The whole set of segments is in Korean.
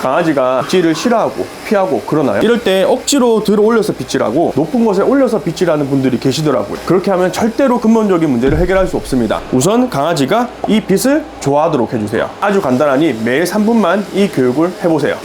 강아지가 빗질을 싫어하고 피하고 그러나요? 이럴 때 억지로 들어 올려서 빗질하고 높은 곳에 올려서 빗질하는 분들이 계시더라고요. 그렇게 하면 절대로 근본적인 문제를 해결할 수 없습니다. 우선 강아지가 이 빗을 좋아하도록 해주세요. 아주 간단하니 매일 3분만 이 교육을 해보세요.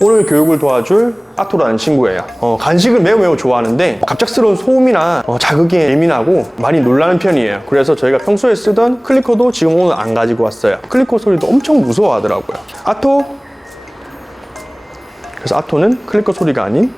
오늘 교육을 도와줄 아토라는 친구예요. 어, 간식을 매우 매우 좋아하는데 갑작스러운 소음이나 어, 자극에 예민하고 많이 놀라는 편이에요. 그래서 저희가 평소에 쓰던 클리커도 지금 오늘 안 가지고 왔어요. 클리커 소리도 엄청 무서워하더라고요. 아토. 그래서 아토는 클리커 소리가 아닌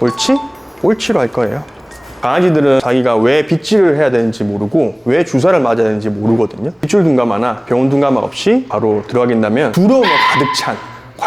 옳지? 옳지로 할 거예요. 강아지들은 자기가 왜 빗질을 해야 되는지 모르고 왜 주사를 맞아야 되는지 모르거든요. 빗줄 둔감화나 병원 둔감화 없이 바로 들어가긴다면 두려움에 가득 찬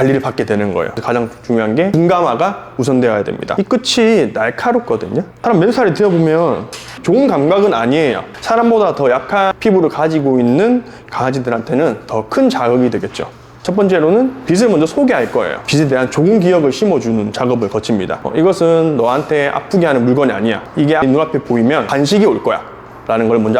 관리를 받게 되는 거예요. 가장 중요한 게 둔감화가 우선되어야 됩니다. 이 끝이 날카롭거든요. 사람 몇 살이 되어보면 좋은 감각은 아니에요. 사람보다 더 약한 피부를 가지고 있는 강아지들한테는 더 큰 자극이 되겠죠. 첫 번째로는 빗을 먼저 소개할 거예요. 빗에 대한 좋은 기억을 심어주는 작업을 거칩니다. 어, 이것은 너한테 아프게 하는 물건이 아니야. 이게 눈앞에 보이면 간식이 올 거야. 라는 걸 먼저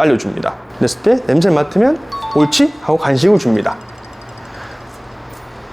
알려줍니다. 그랬을 때 냄새를 맡으면 옳지? 하고 간식을 줍니다.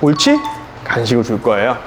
옳지? 간식을 줄 거예요.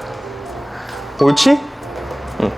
옳지? 응.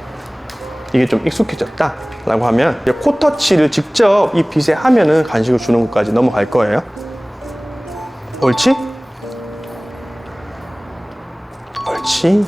이게 좀 익숙해졌다. 라고 하면 코터치를 직접 이 빗에 하면은 간식을 주는 것까지 넘어갈 거예요. 옳지? 옳지.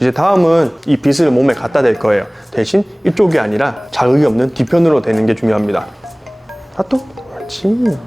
이제 다음은 이 빗을 몸에 갖다 댈 거예요. 대신 이쪽이 아니라 자극이 없는 뒤편으로 대는 게 중요합니다. 아 또? 옳지.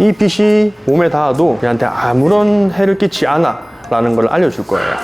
이 빛이 몸에 닿아도 얘한테 아무런 해를 끼치 않아 라는 걸 알려줄 거예요.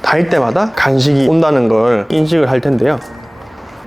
닿을 때마다 간식이 온다는 걸 인식을 할 텐데요.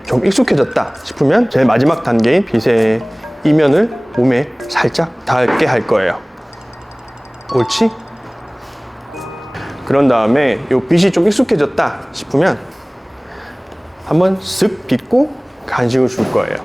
좀 익숙해졌다 싶으면 제일 마지막 단계인 빛의 이면을 몸에 살짝 닿게 할 거예요. 옳지? 그런 다음에 이 빛이 좀 익숙해졌다 싶으면 한번 쓱 빗고 간식을 줄 거예요.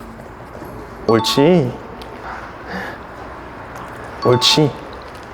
옳지 옳지.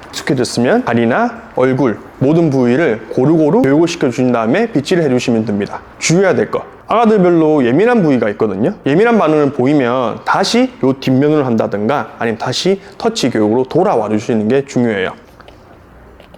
익숙해졌으면 다리나 얼굴 모든 부위를 고루고루 교육을 시켜준 다음에 빗질을 해주시면 됩니다. 주의해야 될 것. 아가들별로 예민한 부위가 있거든요. 예민한 반응을 보이면 다시 요 뒷면을 한다든가 아니면 다시 터치 교육으로 돌아와 주시는 게 중요해요.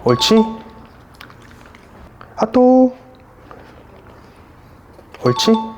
옳지. 아또. 옳지.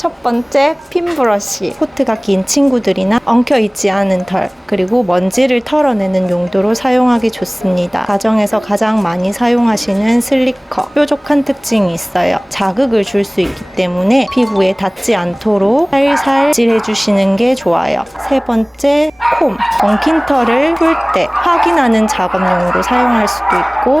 첫 번째 핀 브러쉬. 코트가 긴 친구들이나 엉켜있지 않은 털 그리고 먼지를 털어내는 용도로 사용하기 좋습니다. 가정에서 가장 많이 사용하시는 슬리커. 뾰족한 특징이 있어요. 자극을 줄 수 있기 때문에 피부에 닿지 않도록 살살 찔해 주시는 게 좋아요. 세 번째 콤. 엉킨 털을 풀 때 확인하는 작업용으로 사용할 수도 있고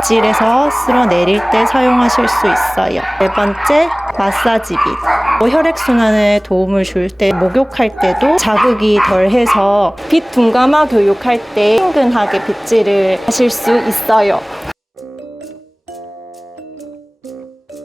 찔해서 쓸어 내릴 때 사용하실 수 있어요. 네 번째 마사지 빗. 뭐 혈액순환에 도움을 줄 때, 목욕할 때도 자극이 덜해서 빛 둔감화 교육할 때 친근하게 빗질을 하실 수 있어요.